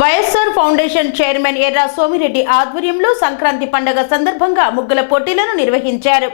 YSR foundation chairman Erra Somireddy ఆధ్వర్యంలో సంక్రాంతి పండుగ సందర్భంగా ముగ్గుల పోటీలను నిర్వహించారు.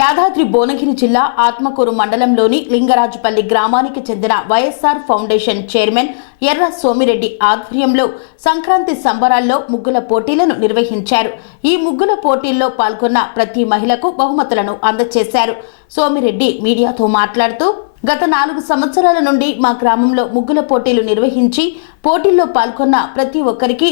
యాదాద్రి భువనగిరి జిల్లా ఆత్మకూరు మండలంలోని లింగరాజుపల్లి గ్రామానికి చెందిన వైఎస్ఆర్ ఫౌండేషన్ చైర్మన్ ఎర్ర సోమిరెడ్డి ఆధ్వర్యంలో సంక్రాంతి సంబరాల్లో ముగ్గుల పోటీలను నిర్వహించారు. ఈ ముగ్గుల పోటీల్లో పాల్గొన్న ప్రతి మహిళకు బహుమతులను అందజేశారు సోమిరెడ్డి మీడియాతో మాట్లాడుతూ గత నాలుగు సంవత్సరాల నుండి మా గ్రామంలో ముగ్గుల పోటీలు నిర్వహించి పోటీల్లో పాల్గొన్న ప్రతి ఒక్కరికి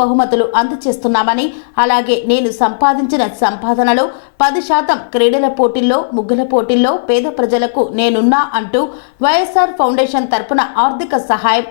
బహుమతులు అందచేస్తున్నామని అలాగే నేను సంపాదించిన సంపాదనలో పది శాతం క్రీడల పోటీల్లో ముగ్గుల పోటీల్లో పేద ప్రజలకు నేనున్నా అంటూ వైఎస్ఆర్ ఫౌండేషన్ తరపున ఆర్థిక సహాయం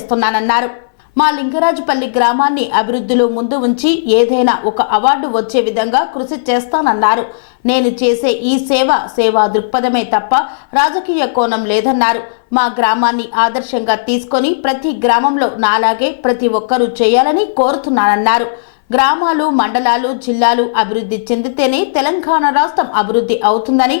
చేస్తున్నానన్నారు మా లింగరాజుపల్లి గ్రామాన్ని అభివృద్ధిలో ముందు ఉంచి ఏదైనా ఒక అవార్డు వచ్చే విధంగా కృషి చేస్తానన్నారు. నేను చేసే ఈ సేవ సేవా దృక్పథమే తప్ప రాజకీయ కోణం లేదన్నారు. మా గ్రామాన్ని ఆదర్శంగా తీసుకొని ప్రతి గ్రామంలో నాలాగే ప్రతి ఒక్కరూ చేయాలని కోరుతున్నానన్నారు. గ్రామాలు మండలాలు జిల్లాలు అభివృద్ధి చెందితేనే తెలంగాణ రాష్ట్రం అభివృద్ధి అవుతుందని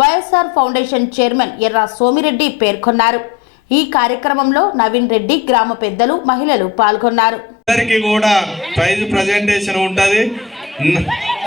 YSR foundation chairman Erra Somireddy పేర్కొన్నారు. ఈ కార్యక్రమంలో నవీన్ రెడ్డి గ్రామ పెద్దలు మహిళలు పాల్గొన్నారు. అందరికీ కూడా ప్రైజ్ ప్రజెంటేషన్ ఉంటుంది.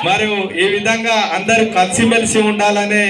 మరియు ఈ విధంగా అందరూ కలిసిమెలిసి ఉండాలనే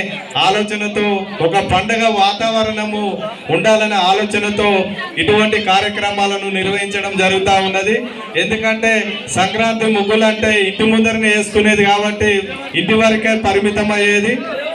ఆలోచనతో ఒక పండగ వాతావరణము ఉండాలనే ఆలోచనతో ఇటువంటి కార్యక్రమాలను నిర్వహించడం జరుగుతూ ఉన్నది. ఎందుకంటే సంక్రాంతి ముగ్గులు అంటే ఇంటి ముందరనే వేసుకునేది కాబట్టి ఇంటి వరకే పరిమితం అయ్యేది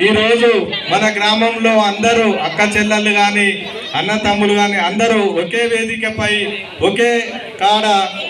ఈరోజు మన గ్రామంలో అందరూ అక్క చెల్లెళ్ళు కానీ అన్న తమ్ములు కానీ అందరూ ఒకే వేదికపై ఒకే కాడ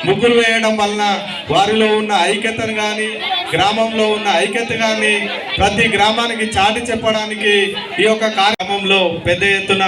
ముగ్గులు వేయడం వలన వారిలో ఉన్న ఐక్యతను కానీ గ్రామంలో ఉన్న ఐక్యత కానీ ప్రతి గ్రామానికి చాటి చెప్పడానికి ఈ యొక్క కార్యక్రమంలో పెద్ద ఎత్తున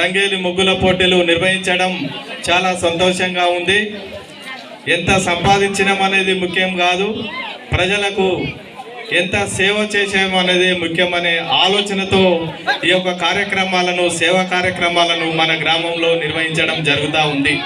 రంగేలి ముగ్గుల పోటీలు నిర్వహించడం చాలా సంతోషంగా ఉంది. ఎంత సంపాదించడం అనేది ముఖ్యం కాదు. ప్రజలకు ఎంత సేవ చేసాం అనేది ముఖ్యమనే ఆలోచనతో ఈ యొక్క కార్యక్రమాలను సేవా కార్యక్రమాలను మన గ్రామంలో నిర్వహించడం జరుగుతూ ఉంది.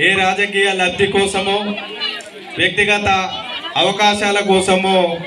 ఏ రాజకీయ లబ్ధి కోసమో వ్యక్తిగత అవకాశాల కోసమో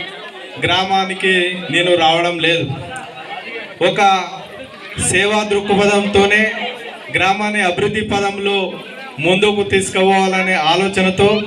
గ్రామానికి నేను రావడం లేదు. ఒక సేవా దృక్పథంతోనే గ్రామాన్ని అభివృద్ధి పదంలో ముందుకు తీసుకుపోవాలనే ఆలోచనతో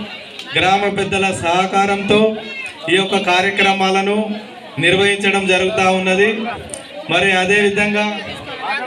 గ్రామ పెద్దల సహకారంతో ఈ యొక్క కార్యక్రమాలను నిర్వహించడం జరుగుతూ ఉన్నది. మరి అదేవిధంగా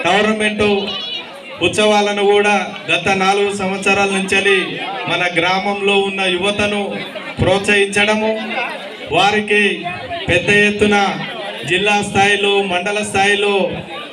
గవర్నమెంటు ఉత్సవాలను కూడా గత నాలుగు సంవత్సరాల నుంచి మన గ్రామంలో ఉన్న యువతను ప్రోత్సహించడము వారికి పెద్ద ఎత్తున జిల్లా స్థాయిలో మండల స్థాయిలో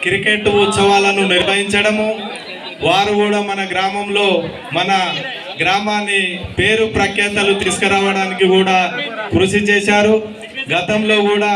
క్రికెట్ ఉత్సవాలను నిర్వహించడము వారు కూడా మన గ్రామంలో మన గ్రామాన్ని పేరు ప్రఖ్యాతలు తీసుకురావడానికి కూడా కృషి చేశారు. గతంలో కూడా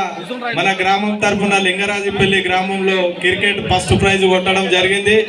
మన గ్రామం తరఫున లింగరాజుపల్లి గ్రామంలో క్రికెట్ ఫస్ట్ ప్రైజ్ కొట్టడం జరిగింది.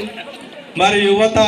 మరి యువత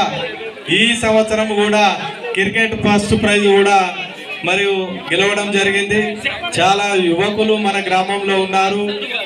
ఈ సంవత్సరం కూడా క్రికెట్ ఫస్ట్ ప్రైజ్ కూడా మరియు గెలవడం జరిగింది. చాలా యువకులు మన గ్రామంలో ఉన్నారు.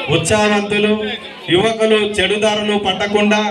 ఉత్సాహవంతులు. యువకులు చెడుదారులు పట్టకుండా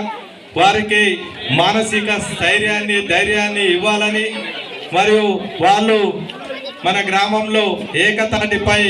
వారికి మానసిక స్థైర్యాన్ని ధైర్యాన్ని ఇవ్వాలని మరియు వాళ్ళు మన గ్రామంలో ఏకతాటిపై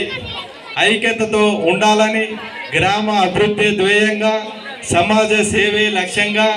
ఐక్యతతో ఉండాలని గ్రామ అభివృద్ధి ధ్యేయంగా సమాజ సేవే లక్ష్యంగా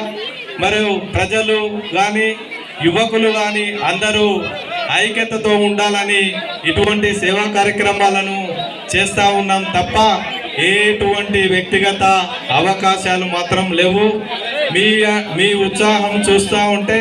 మరియు ప్రజలు కానీ యువకులు కానీ అందరూ ఐక్యతతో ఉండాలని ఇటువంటి సేవా కార్యక్రమాలను చేస్తూ ఉన్నాం తప్ప ఎటువంటి వ్యక్తిగత అవకాశాలు మాత్రం లేవు. మీ మీ ఉత్సాహం చూస్తూ ఉంటే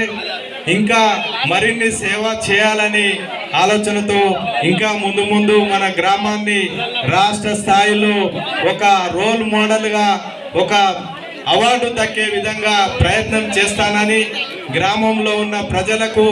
ఇంకా మరిన్ని సేవ చేయాలని ఆలోచనతో ఇంకా ముందు ముందు మన గ్రామాన్ని రాష్ట్ర స్థాయిలో ఒక రోల్ మోడల్గా ఒక అవార్డు దక్కే విధంగా ప్రయత్నం చేస్తానని గ్రామంలో ఉన్న ప్రజలకు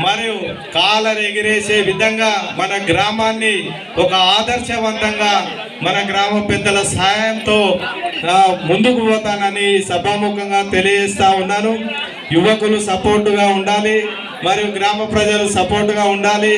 మరియు కాలర్ ఎగిరేసే విధంగా మన గ్రామాన్ని ఒక ఆదర్శవంతంగా మన గ్రామ పెద్దల సహాయంతో ముందుకు పోతానని సభాముఖంగా తెలియజేస్తా ఉన్నాను. యువకులు సపోర్టుగా ఉండాలి మరియు గ్రామ ప్రజలు సపోర్టుగా ఉండాలి.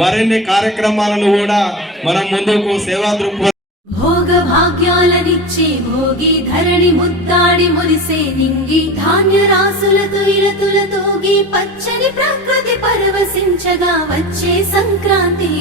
మరిన్ని కార్యక్రమాలను కూడా మనం ముందుకు సేవా దృక్పథం భోగ భాగ్యాలనిచ్చే భోగి ధరణి ముద్దాడి మురిసే నింగి ధాన్య రాసులతో ఇలతులతోగి పచ్చని ప్రకృతి పరవశించగా వచ్చే సంక్రాంతి.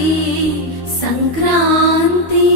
సంక్రాంతి.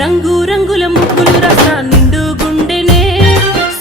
రంగురంగుల రంగుల రస నిండు గుండెనే.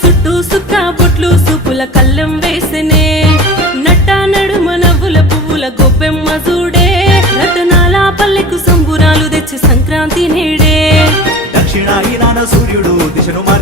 సుట్టు సుక్క బొట్లు సూపుల కళ్ళెం వేసినే. నట్ట నడుమ నవ్వుల పువ్వుల గొప్పెమ్మ చూడే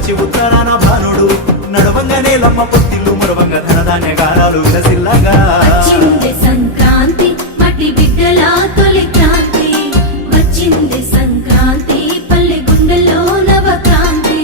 నుంచి ఉత్తరాన భానుడు. నడవంగానే లమ్మ పొత్తిల్లు మురవంగ ధనధాన్య గారాలు విలసిల్లగా సంక్రాంతి మట్టి బిడ్డల తొలి క్రాంతి. వచ్చింది సంక్రాంతి పల్లె గుండెల్లో నవక్రాంతి.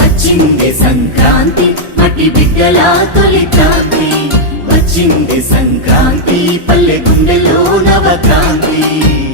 వచ్చింది సంక్రాంతి మట్టి బిడ్డల తొలి క్రాంతి. వచ్చింది సంక్రాంతి పల్లె గుండెల్లో నవక్రాంతి. పొద్దుగాల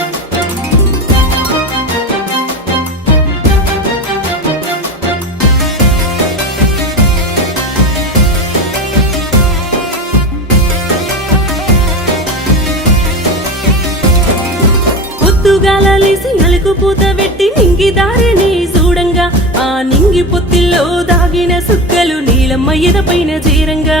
దారిని చూడంగా. ఆ నింగి పొత్తిల్లో దాగిన సుక్కలు నీలమ్మ ఎదపైన చేరంగా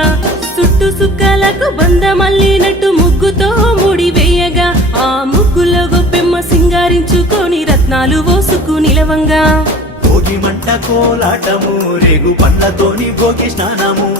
చుట్టు సుక్కలకు బంద మల్లినట్టు ముగ్గుతో ముడి వేయగా. ఆ ముగ్గులో గొప్పెమ్మ సింగారించుకొని రత్నాలు ఓసుకు నిలవంగా. భోగి మంట కోలాటము రేగు పండ్లతోని భోగి స్నానము.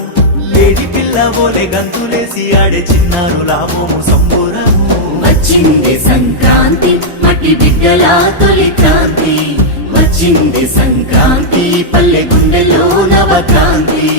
లేడి పిల్ల ఓలే గంతులేసి ఆడే చిన్నారు లాభము సంబురము. వచ్చింది సంక్రాంతి మట్టి బిడ్డల తొలి క్రాంతి. వచ్చింది సంక్రాంతి పల్లె గుండెలో నవక్రాంతి.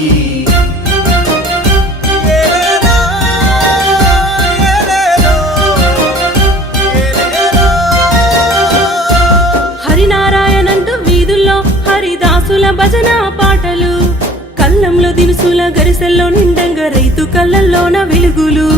హరినారాయణంటూ వీధుల్లో హరిదాసుల భజన పాటలు. కళ్ళంలో దినుసుల గరిసెల్లో నిండంగా రైతు కళ్ళల్లోన వెలుగులు.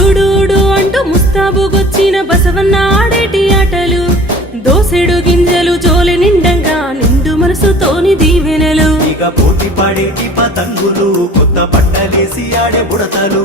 డూడూడు అంటూ ముస్తాబుగొచ్చిన బసవన్న ఆడేటి ఆటలు. దోసెడు గింజలు జోలి నిండంగా నిండు మనసుతోని దీవెనలు. ఇక పోటీ పాడేటి పతంగులు కొత్త బట్టలేసి ఆడే బుడతలు.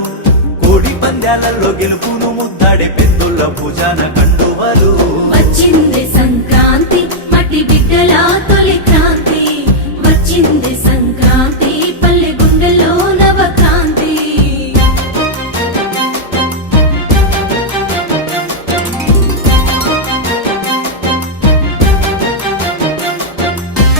కోడి పందాలలో గెలుపును ముద్దాడే పెద్దుల పూజాన కండువలు. వచ్చింది సంక్రాంతి మట్టి బిడ్డల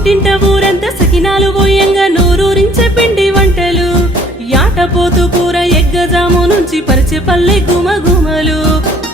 ఇంటింట ఊరంతా సకినాలు పోయంగా నోరూరించే పిండి వంటలు. యాటపోతు కూర ఎగ్గజాము నుంచి పరిచే పల్లె గుమగుమలు.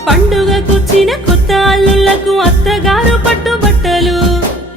పండుగకొచ్చిన కొత్త అల్లుళ్ళకు అత్తగారు పట్టుబట్టలు.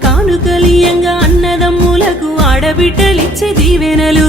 కానుకలియంగా అన్నదమ్ములకు ఆడబిడ్డలిచ్చే దీవెనలు.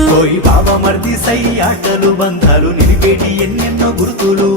బాబా మర్ది సై ఆటలు బంధాలు నిలిపేటి ఎన్నెన్నో గుర్తులు.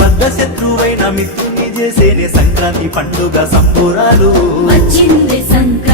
బద్ద శత్రువైన మిత్రుని చేసేనే సంక్రాంతి పండుగ సంబురాలు. వచ్చింది సంక్రాంతి.